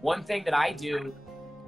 one thing that I do,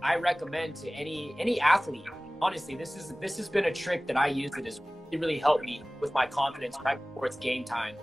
I recommend to any any athlete. Honestly, this is this has been a trick that I use that has really, helped me with my confidence right before it's game time.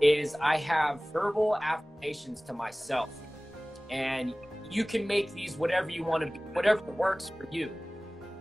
Is I have verbal affirmations to myself, and you can make these whatever you want to be, whatever works for you.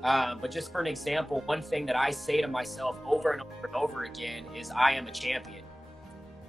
Uh, but just for an example, one thing that I say to myself over and over and over again is, I am a champion.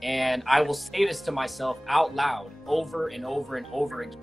And I will say this to myself out loud over and over and over again,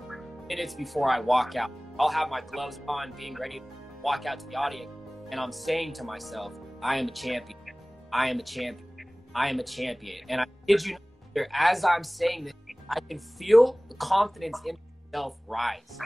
minutes before I walk out. I'll have my gloves on, being ready to walk out to the audience. And I'm saying to myself, I am a champion. I am a champion. I am a champion. And I did you know, as I'm saying this, I can feel the confidence in myself rise.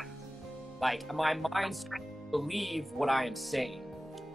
Like my mind believe what I am saying.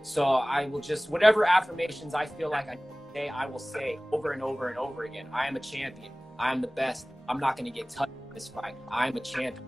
So I will just, whatever affirmations I feel like I say, I will say over and over and over again. I am a champion. I am the best. I'm not going to get touched in this fight. I am a champion.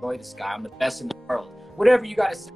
Enjoy this guy. I'm the best in the world. Whatever you got to say.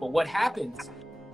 But what happens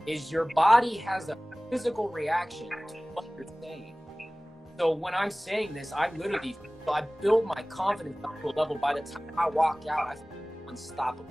is your body has a physical reaction to what you're saying. So when I'm saying this, I literally, I build my confidence up to a level. By the time I walk out, I feel unstoppable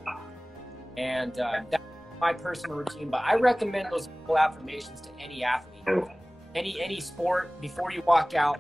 and uh, that's my personal routine. But I recommend those affirmations to any athlete, any any sport. Before you walk out,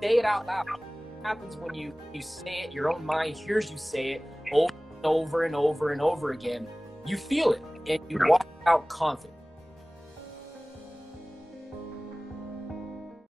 say it out loud. What happens when you you say it? Your own mind hears you say it over over and over and over again. You feel it, and you walk out confident.